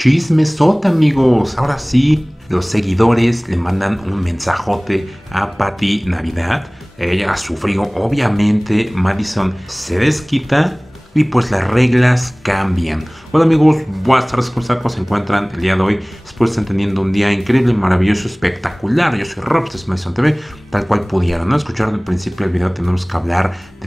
Chismesota amigos, ahora sí, los seguidores le mandan un mensajote a Patty Navidad. Ella ha sufrido, obviamente, Madison se desquita y pues las reglas cambian. Hola amigos, buenas tardes, ¿cómo se encuentran el día de hoy? Espero estén teniendo un día increíble, maravilloso, espectacular. Yo soy Rob, de Madison TV, tal cual pudieron, ¿no? Escucharon al principio del video, tenemos que hablar de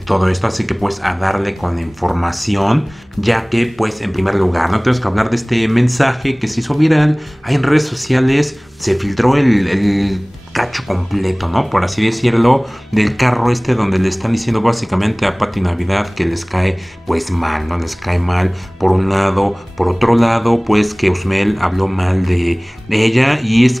todo esto, así que pues a darle con la información, ya que pues en primer lugar, ¿no? Tenemos que hablar de este mensaje que se hizo viral, hay en redes sociales, se filtró el cacho completo, ¿no? Por así decirlo, del carro este donde le están diciendo básicamente a Pati Navidad que les cae pues mal, ¿no? Les cae mal por un lado, por otro lado, pues que Usmel habló mal de, ella y es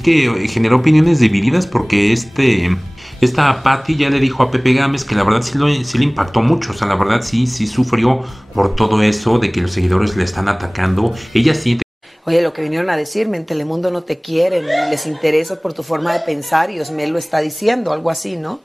que generó opiniones divididas porque este... Esta Patty ya le dijo a Pepe Gámez que la verdad sí, lo, sí, le impactó mucho, o sea, la verdad sí, sí sufrió por todo eso de que los seguidores le están atacando. Ella siente Oye, lo que vinieron a decirme en Telemundo no te quieren, les interesa por tu forma de pensar y Osmel lo está diciendo, algo así, ¿no?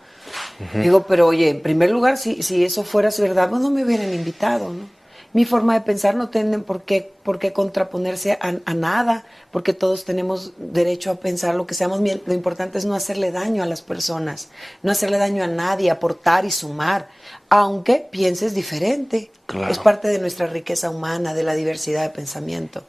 Digo, pero oye, en primer lugar, si, si eso fuera su verdad, pues no me hubieran invitado, ¿no? Mi forma de pensar no tienen por qué, por qué contraponerse a, nada, porque todos tenemos derecho a pensar lo que seamos. Lo importante es no hacerle daño a las personas, no hacerle daño a nadie, aportar y sumar, aunque pienses diferente. Es parte de nuestra riqueza humana, de la diversidad de pensamiento.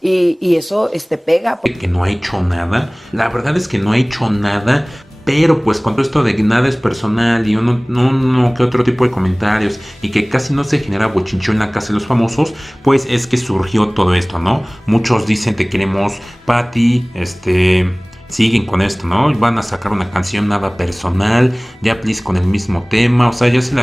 Y, y eso este, pega. Que no ha hecho nada. La verdad es que no ha hecho nada pero pues cuando esto de nada es personal y uno, no, que otro tipo de comentarios y que casi no se genera bochincho en la casa de los famosos, pues es que surgió todo esto, ¿no? Muchos dicen te queremos Patty, este siguen con esto, ¿no? Van a sacar una canción nada personal, ya please con el mismo tema, o sea, ya se le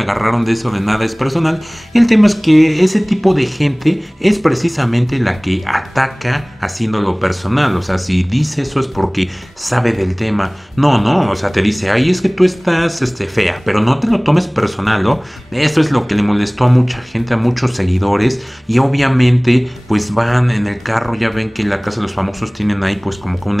agarraron de eso de nada es personal. El tema es que ese tipo de gente es precisamente la que ataca haciéndolo personal, o sea, si dice eso es porque sabe del tema. No, no, o sea, te dice, ay, es que tú estás este, fea, pero no te lo tomes personal, ¿no? Eso es lo que le molestó a mucha gente, a muchos seguidores, y obviamente, pues van en el carro, ya ven que la casa de los famosos tienen ahí, pues como que un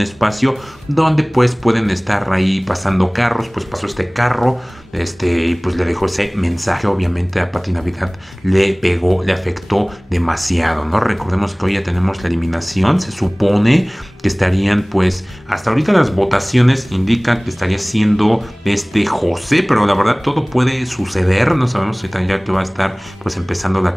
espacio donde pues pueden estar ahí pasando carros, pues pasó este carro, este, y pues le dejó ese mensaje, obviamente a Pati Navidad le pegó, le afectó demasiado, ¿no? Recordemos que hoy ya tenemos la eliminación, se supone que estarían pues, hasta ahorita las votaciones indican que estaría siendo este José, pero la verdad todo puede suceder, no sabemos si ya que va a estar pues empezando la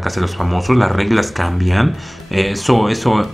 casa de los famosos, las reglas cambian, eso, eso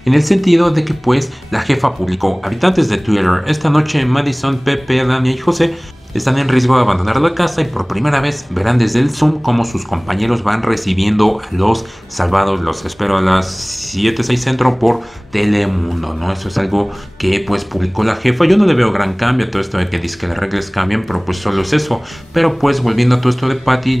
en el sentido de que pues la jefa publicó, habitantes de Twitter, esta noche Madison, Pepe, Dani y José están en riesgo de abandonar la casa y por primera vez verán desde el Zoom cómo sus compañeros van recibiendo a los salvados. Los espero a las 7, 6 centro por Telemundo, ¿no? Eso es algo que pues publicó la jefa. Yo no le veo gran cambio a todo esto de que dice que las reglas cambian, pero pues solo es eso. Pero pues volviendo a todo esto de Patty,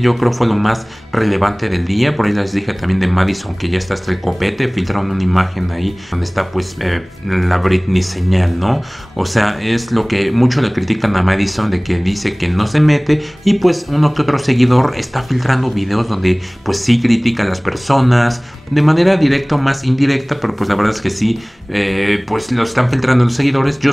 yo creo fue lo más relevante del día. Por ahí les dije también de Madison que ya está hasta el copete. Filtraron una imagen ahí donde está pues eh, la Britney señal, ¿no? O sea, es lo que mucho le critican a Madison de que dice que no se mete y pues uno que otro seguidor está filtrando videos donde pues sí critica a las personas de manera directa o más indirecta, pero pues la verdad es que sí, eh, pues lo están filtrando los seguidores. Yo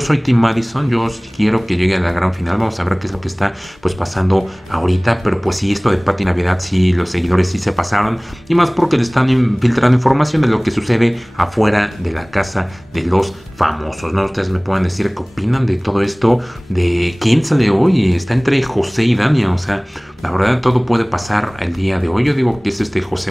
soy Tim Madison, yo quiero que llegue a la gran final, vamos a ver qué es lo que está pues pasando ahorita, pero pues sí, esto de Pati Navidad, sí, los seguidores sí se pasaron y más porque le están filtrando información de lo que sucede afuera de la casa de los famosos, ¿no? Ustedes me pueden decir qué opinan de todo esto, de quién sale hoy, está entre José y Dania, o sea, la verdad todo puede pasar el día de hoy, yo digo que es este José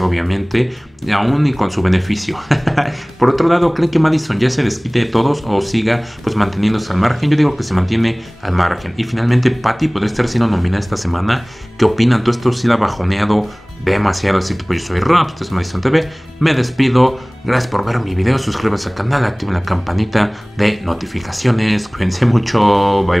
obviamente, aún y con su beneficio. Por otro lado, ¿creen que Madison ya se desquite de todos o siga pues manteniéndose al margen? Yo digo que se mantiene al margen. Y finalmente, Patty podría estar siendo nominada esta semana. ¿Qué opinan? Todo esto sí la bajoneado demasiado. Que pues yo soy Rob, esto es Madison TV. Me despido. Gracias por ver mi video. Suscríbanse al canal, activen la campanita de notificaciones. Cuídense mucho. Bye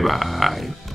bye.